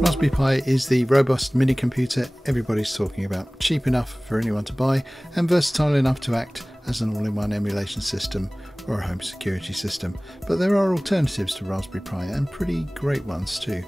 Raspberry Pi is the robust mini computer everybody's talking about, cheap enough for anyone to buy and versatile enough to act as an all-in-one emulation system or a home security system. But there are alternatives to Raspberry Pi and pretty great ones too.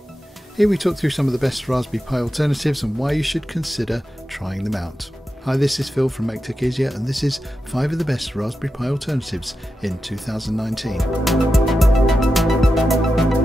Here we talk through some of the best Raspberry Pi alternatives and why you should consider trying them out. Hi, this is Phil from Make Tech Easier and this is 5 of the best Raspberry Pi alternatives in 2019.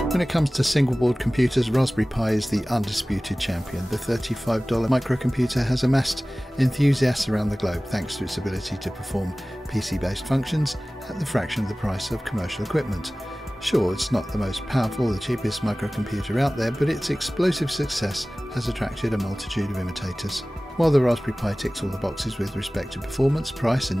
When it comes to single board computers, Raspberry Pi is the undisputed champion. The $35 microcomputer has amassed enthusiasts around the globe thanks to its ability to perform PC based functions at the fraction of the price of commercial equipment. Sure, it's not the most powerful, or the cheapest microcomputer out there, but its explosive success has attracted a multitude of imitators. While the Raspberry Pi ticks all the boxes with respect to performance, price and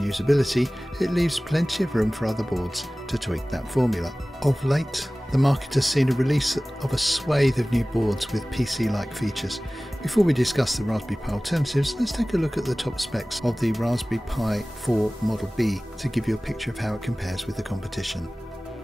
usability, it leaves plenty of room for other boards to tweak that formula. Of late, the market has seen a release of a swathe of new boards with PC-like features. Before we discuss the Raspberry Pi alternatives, let's take a look at the top specs of the Raspberry Pi 4 Model B to give you a picture of how it compares with the competition.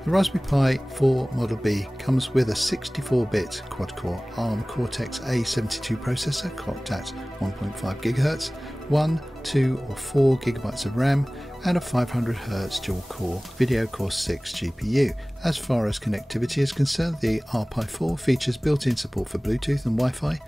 The Raspberry Pi 4 Model B comes with a 64-bit quad-core ARM Cortex-A72 processor clocked at 1.5 GHz, 1, 2 or 4 GB of RAM and a 500Hz dual-core Video Core 6 GPU. As far as connectivity is concerned, the RPi 4 features built-in support for Bluetooth and Wi-Fi.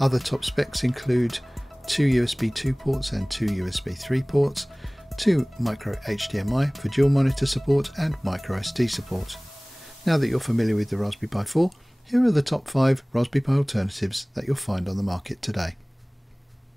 Other top specs include two USB 2 ports and two USB 3 ports, two micro HDMI for dual monitor support and micro SD support. Now that you're familiar with the Raspberry Pi 4, here are the top 5 Raspberry Pi alternatives that you'll find on the market today.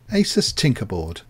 Asus Tinkerboard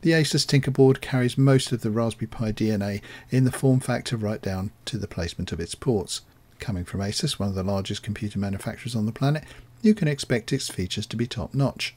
the Asus Tinkerboard carries most of the Raspberry Pi DNA in the form factor right down to the placement of its ports. Coming from Asus, one of the largest computer manufacturers on the planet, you can expect its features to be top notch.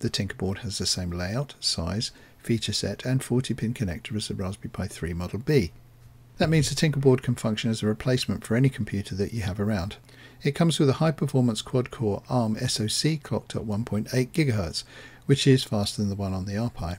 The Tinkerboard has the same layout, size, feature set and 40-pin connector as the Raspberry Pi 3 Model B. That means the Tinkerboard can function as a replacement for any computer that you have around. It comes with a high-performance quad-core ARM SoC clocked at 1.8 GHz, which is faster than the one on the RPi.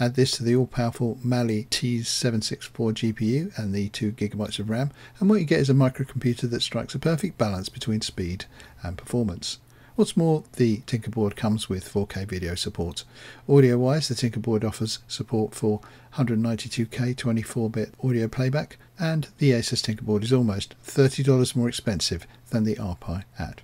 Add this to the all-powerful Mali T764 GPU and the 2GB of RAM and what you get is a microcomputer that strikes a perfect balance between speed and performance. What's more, the Tinkerboard comes with 4K video support. Audio-wise, the Tinkerboard offers support for 192K 24-bit audio playback, and the Asus Tinkerboard is almost $30 more expensive than the RPi at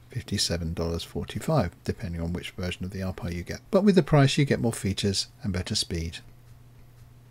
$57.45, depending on which version of the RPi you get. But with the price, you get more features and better speed.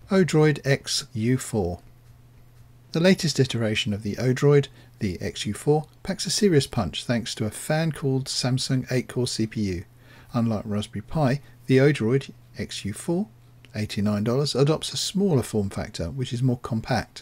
Odroid X U4 the latest iteration of the Odroid, the XU4, packs a serious punch thanks to a fan-cooled Samsung 8-core CPU. Unlike Raspberry Pi, the Odroid XU4, $89, adopts a smaller form factor which is more compact.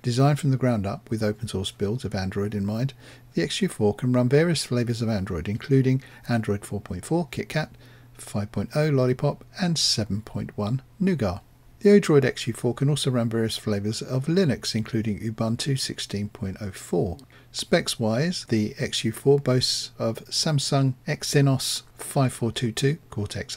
Designed from the ground up with open source builds of Android in mind, the XU4 can run various flavors of Android including Android 4.4 KitKat, 5.0 Lollipop and 7.1 Nougat. The Odroid XU4 can also run various flavors of Linux, including Ubuntu 16.04. Specs wise, the XU4 boasts of Samsung Exynos 5422 Cortex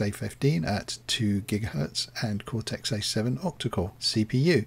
A15 at 2 GHz and Cortex A7 octa-core CPU.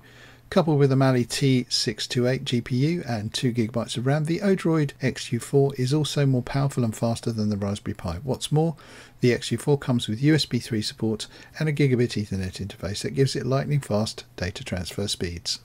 Coupled with a Mali T628 GPU and 2GB of RAM, the Odroid XU4 is also more powerful and faster than the Raspberry Pi. What's more, the XU4 comes with USB 3 support and a gigabit Ethernet interface that gives it lightning fast data transfer speeds.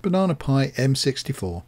Banana Pi M64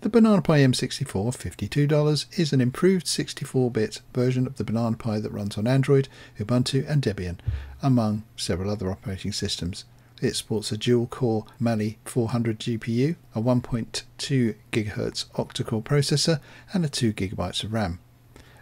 the Banana Pi M64, $52, is an improved 64-bit version of the Banana Pi that runs on Android, Ubuntu and Debian, among several other operating systems. It sports a dual-core Mali 400 GPU, a 1.2 GHz octa-core processor and a 2 GB of RAM.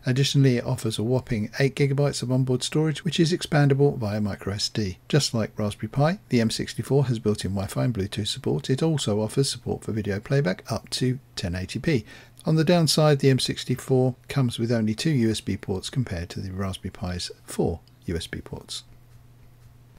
Additionally, it offers a whopping 8GB of onboard storage, which is expandable via microSD. Just like Raspberry Pi, the M64 has built-in Wi-Fi and Bluetooth support. It also offers support for video playback up to 1080p. On the downside, the M64 comes with only two USB ports compared to the Raspberry Pi's four USB ports.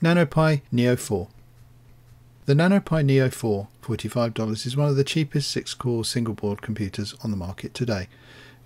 NanoPi Neo 4 the NanoPi Neo 4, $45, is one of the cheapest 6-core single-board computers on the market today,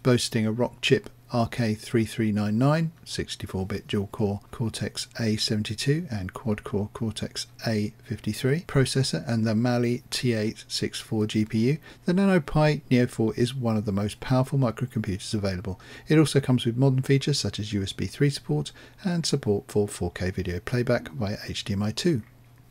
boasting a Rockchip RK3399 64-bit dual-core Cortex A72 and quad-core Cortex A53 processor and the Mali T864 GPU, the NanoPi Neo 4 is one of the most powerful microcomputers available. It also comes with modern features such as USB 3 support and support for 4K video playback via HDMI 2.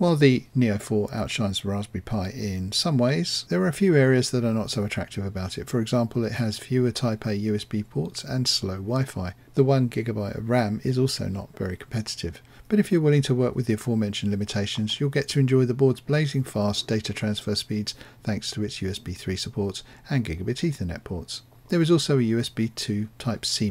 While the Neo 4 outshines the Raspberry Pi in some ways, there are a few areas that are not so attractive about it. For example, it has fewer Type A USB ports and slow Wi-Fi. The 1GB of RAM is also not very competitive. But if you're willing to work with the aforementioned limitations, you'll get to enjoy the board's blazing fast data transfer speeds thanks to its USB 3 support and gigabit Ethernet ports. There is also a USB 2 Type C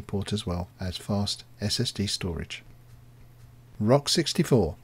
port as well as fast SSD storage. Rock 64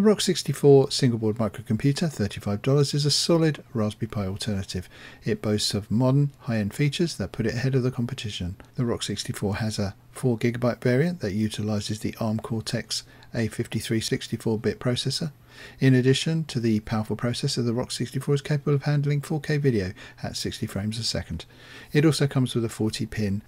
the Rock 64 single board microcomputer, $35, is a solid Raspberry Pi alternative. It boasts of modern, high-end features that put it ahead of the competition. The Rock 64 has a 4GB variant that utilizes the ARM Cortex A53 64-bit processor. In addition to the powerful processor, the Rock 64 is capable of handling 4K video at 60 frames a second. It also comes with a 40-pin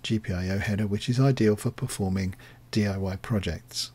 GPIO header, which is ideal for performing DIY projects.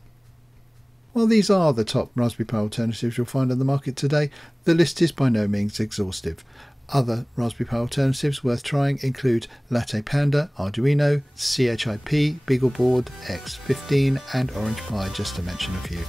While these are the top Raspberry Pi alternatives you'll find on the market today, the list is by no means exhaustive. Other Raspberry Pi alternatives worth trying include Latte Panda, Arduino, CHIP, BeagleBoard, X15 and Orange Pi just to mention a few.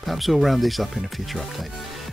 Perhaps we'll round these up in a future update.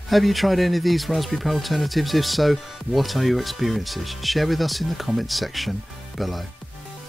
Have you tried any of these Raspberry Pi alternatives? If so, what are your experiences? Share with us in the comments section below.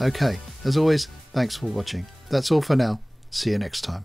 Okay, as always, thanks for watching. That's all for now. See you next time.